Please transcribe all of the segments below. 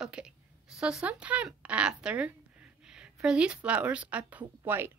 Okay, so sometime after, for these flowers, I put white.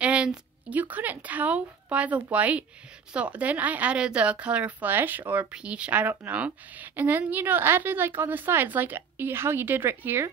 And you couldn't tell by the white, so then I added the color flesh or peach, I don't know. And then, you know, added like on the sides, like how you did right here.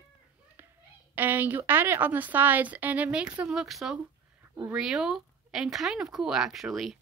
And you add it on the sides, and it makes them look so real and kind of cool, actually.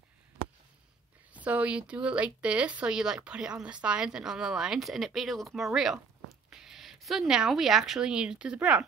So you do it like this, so you like put it on the sides and on the lines, and it made it look more real. So now we actually need to do the brown.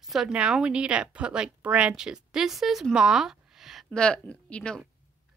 So now we need to put like branches. This is Ma, the, you know,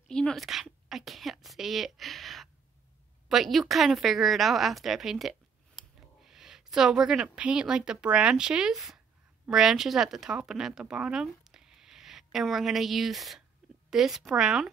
you know, it's kind of, I can't say it, but you kind of figure it out after I paint it. So we're going to paint like the branches, branches at the top and at the bottom. And we're going to use this brown.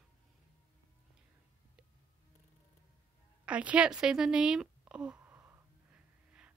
I can't say the name. Oh.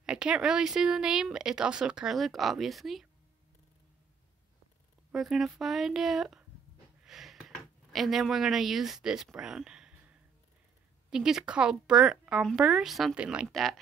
I can't really say the name. It's also acrylic, obviously. We're gonna find out. And then we're gonna use this brown. I think it's called burnt umber, something like that.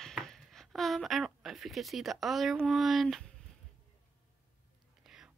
Um, I don't know if you can see the other one.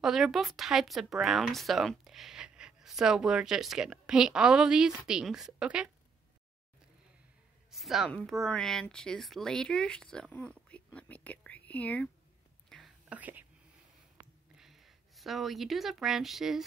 Well, they're both types of brown, so so we're just gonna paint all of these things, okay? Some branches later, so wait, let me get right here. Okay. So you do the branches.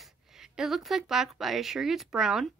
It looks like black, but I you it's brown.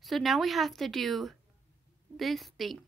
So now we have to do this thing.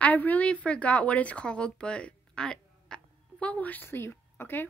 I really forgot what it's called, but I, I well, we'll see, okay?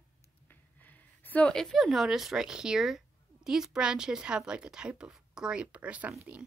So if you notice right here, these branches have like a type of grape or something.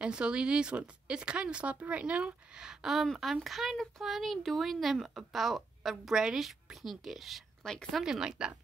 And so these ones, it's kind of sloppy right now. Um, I'm kind of planning doing them about a reddish pinkish, like something like that.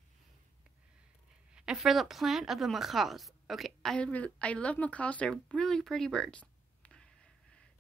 And for the plant of the macaws, okay, I really, I love macaws. They're really pretty birds.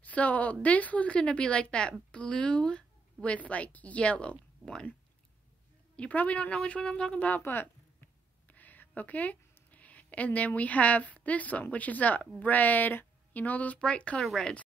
So this one's gonna be like that blue with like yellow one. You probably don't know which one I'm talking about, but okay. And then we have this one, which is a red, you know those bright color reds.